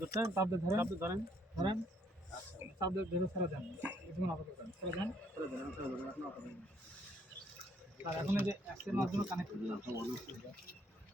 ধরছেন চাপ দিয়ে ধরেন চাপ ধরেন ধরেন চাপ দিয়ে ধরে ছেড়ে দেন। কিছুক্ষণ অপেক্ষা করেন ছেড়ে দেন। ছেড়ে দেন ছেড়ে দেন এখন অপেক্ষা করেন আর এখন এই যে অ্যাপসের মাধ্যমে কানেক্ট করতে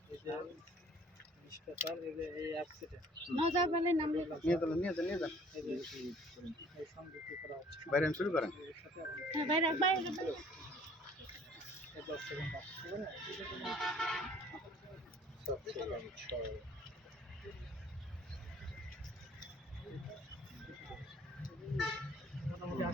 এই যে স্যার এই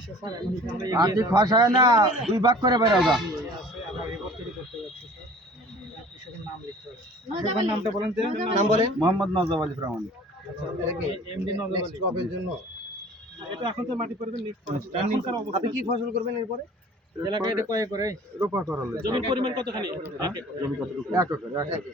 স্যার কৃষকের নাম লিখতে হবে নজর আপনার বলে নামটা বলেন নাম বলেন। মোহাম্মদ নজর আলী প্রামাণিক এমডি আলী। জন্য। এটা এখন তো মাটি পড়বে নেক্সট আপনি কি ফসল করবেন এরপরে? এলাকায় এটা কয়ে করে রোপা করা জমির পরিমাণ কতখানি? জমি কতটুকু? এক একর এক একর।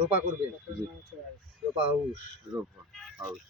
রোপা করবেন? রোপা হাউস। রোপা হাউস।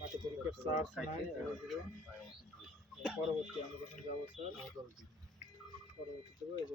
মাটি পরীক্ষার চার নাই পরবর্তী আমরা যখন যাব স্যার পরবর্তী দেবো। এই যে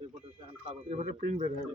রিপোর্ট প্রিন্ট বের হয়ে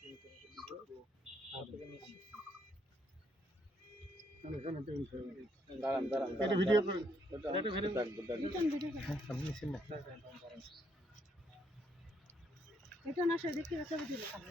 প্রিন্ট দাঁড়ান দাঁড়ান এটা ভিডিও এটা ভিডিও রিটার্ন ভিডিও এটা না সে দেখতে ছবি দিল এটা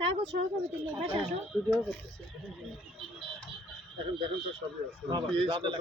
কাগজ দিল এখন দেখেন তো সবই আছে।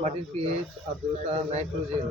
মাটির পিএইচ আর্দ্রতা নাইট্রোজেন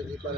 ডিজিটাল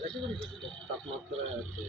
একেবারে ডিজিটাল তাপমাত্রা আছে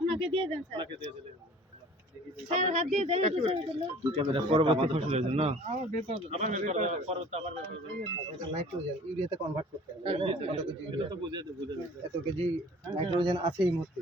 ওনাকে দিয়ে দেন স্যার। ওনাকে দিয়ে দিলেন স্যার হাত দিয়ে দেন এটা ছবি দিল পরবর্তী ফসলের জন্য। নাইট্রোজেন ইউরিয়াতে কনভার্ট করতে হবে এত কেজি আছে এই মুহূর্তে।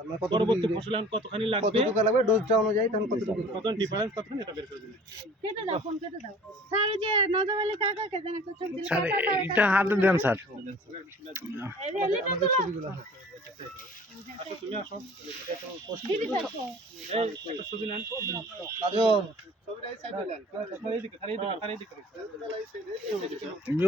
আপনার কত পরবর্তী ফসল কতখানি লাগবে? কতটুকু লাগবে? ডোজটা অনুযায়ী তখন কতটুকু কত ডিফারেন্স কতখানি এটা বের করে দিলেন কেটে দাও ফোন কেটে দাও। স্যার যে নজর বলে কাকা কে দেন একটা ছবি দিল স্যার এটা হাতে দেন স্যার। এই যে লিখে আমাদের ছবিগুলো আচ্ছা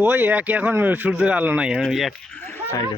ওই এক এখন সূর্যের আলো নাই এক সাইডে।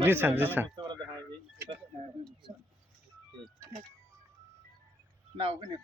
জি স্যার না ওখানে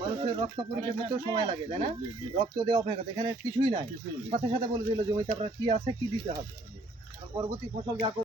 মানুষের রক্ত পরীক্ষা করতেও সময় লাগে, তাই না? রক্ত দেওয়া অপেক্ষা এখানে কিছুই নাই। সাথে সাথে বলে দিল জমিতে আপনার কি আছে, কি দিতে হবে? পরবর্তী ফসল যা